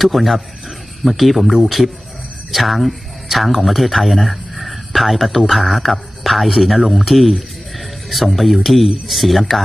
ทุกคนครับ เมื่อกี้ผมดูคลิป ช้างช้างของประเทศไทยนะพายประตูผากับพายศรีนรงที่ส่งไปอยู่ที่ศรีลังกา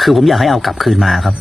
คือผมอยากให้เอากลับคืนมาครับ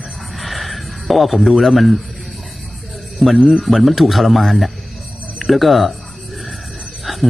เพราะว่าผมดูแล้วมันเหมือนเหมือนมันถูกทรมานน่ะแล้วก็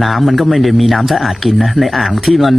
น้ำมันก็ไม่ได้มีน้ำสะอาดกินนะในอ่างที่มัน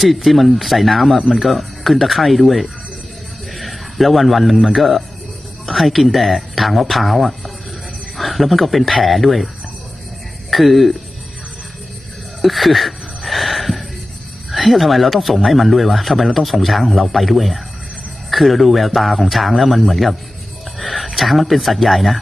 ที่ที่มันใส่น้ำอะมันก็ขึ้นตะไคร่ด้วย แล้ววันวันหนึ่งมันก็ ให้กินแต่ทางมะพร้าวอะ แล้วมันก็เป็นแผลด้วย คือ คือเฮ้ยทำไมเราต้องส่งให้มันด้วยวะทำไมเราต้องส่งช้างของเราไปด้วยอะ คือเราดูแววตาของช้างแล้วมันเหมือนกับ ช้างมันเป็นสัตว์ใหญ่นะ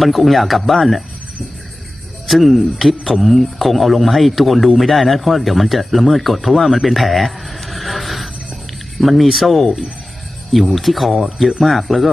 มันคงอยากกลับบ้านน่ะ ซึ่งคลิปผมคงเอาลงมาให้ทุกคนดูไม่ได้นะ เพราะเดี๋ยวมันจะละเมิดกฎ เพราะว่ามันเป็นแผล มันมีโซ่อยู่ที่คอเยอะมากแล้วก็